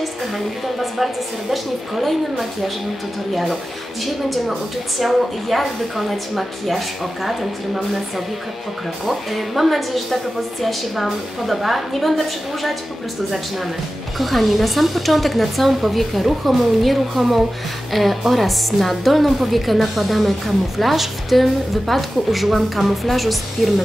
Cześć kochani, witam Was bardzo serdecznie w kolejnym makijażowym tutorialu. Dzisiaj będziemy uczyć się jak wykonać makijaż oka, ten, który mam na sobie krok po kroku. Yy, Mam nadzieję, że ta propozycja się Wam podoba. Nie będę przedłużać, po prostu zaczynamy. Kochani, na sam początek na całą powiekę ruchomą, nieruchomą e, oraz na dolną powiekę nakładamy kamuflaż. W tym wypadku użyłam kamuflażu z firmy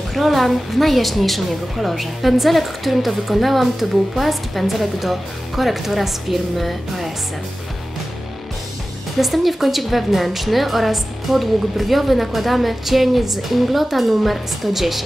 Krolan w najjaśniejszym jego kolorze. Pędzelek, którym to wykonałam, to był płaski pędzelek do korektora z firmy OSM. Następnie w kącik wewnętrzny oraz podłóg brwiowy nakładamy cień z Inglota numer 110.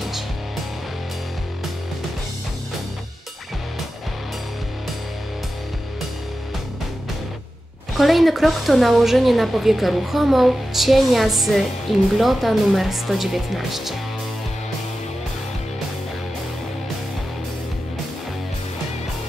Kolejny krok to nałożenie na powiekę ruchomą cienia z Inglota numer 119.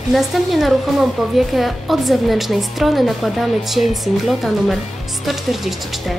Następnie na ruchomą powiekę od zewnętrznej strony nakładamy cień Singlota numer 144.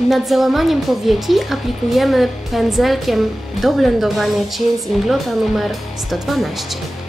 Nad załamaniem powieki aplikujemy pędzelkiem do blendowania cień z Inglota numer 112.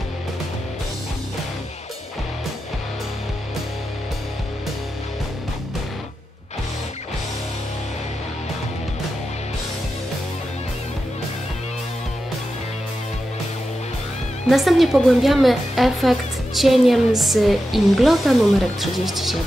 Następnie pogłębiamy efekt cieniem z Inglota numerek 37.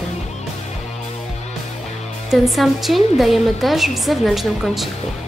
Ten sam cień dajemy też w zewnętrznym kąciku.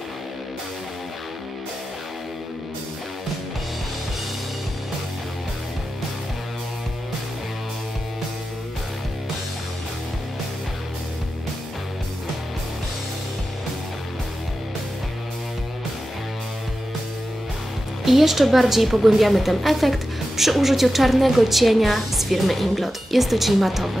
I jeszcze bardziej pogłębiamy ten efekt przy użyciu czarnego cienia z firmy Inglot. Jest to cień matowy.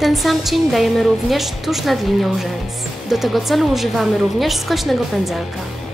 Ten sam cień dajemy również tuż nad linią rzęs. Do tego celu używamy również skośnego pędzelka.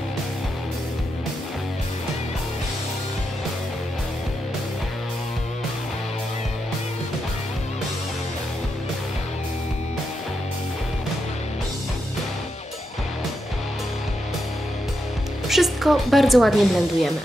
Wszystko bardzo ładnie blendujemy.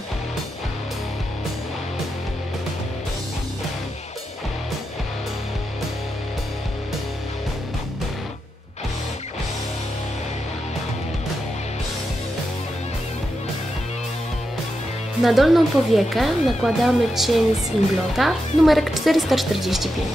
Na dolną powiekę nakładamy cień z Inglota numerek 445.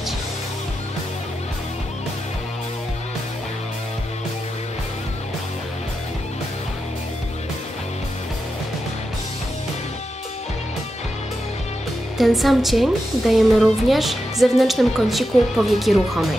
Ten sam cień dajemy również w zewnętrznym kąciku powieki ruchomej.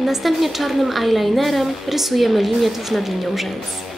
Następnie czarnym eyelinerem rysujemy linię tuż nad linią rzęs.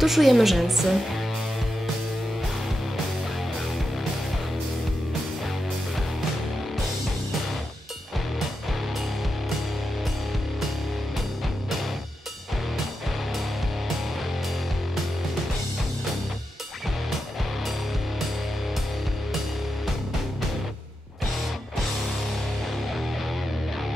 Tuszujemy rzęsy.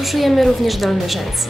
Tuszujemy również dolne rzęsy.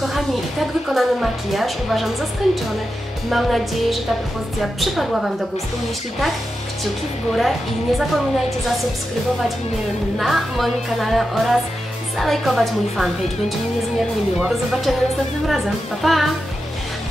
Kochani, i tak wykonany makijaż uważam za skończony. Mam nadzieję, że ta propozycja przypadła Wam do gustu. Jeśli tak, kciuki w górę i nie zapominajcie zasubskrybować mnie na moim kanale oraz zalajkować mój fanpage. Będzie mi niezmiernie miło. Do zobaczenia następnym razem. Pa, pa!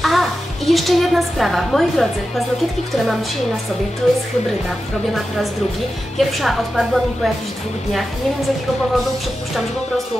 A, i jeszcze jedna sprawa. Moi drodzy, paznokietki, które mam dzisiaj na sobie, to jest hybryda, robiona po raz drugi. Pierwsza odpadła mi po jakichś dwóch dniach. Nie wiem z jakiego powodu, przypuszczam, że po prostu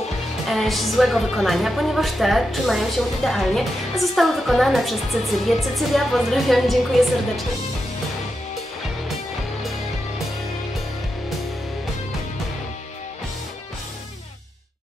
e, złego wykonania, ponieważ te trzymają się idealnie, a zostały wykonane przez Cecylię. Cecylia, pozdrawiam i dziękuję serdecznie.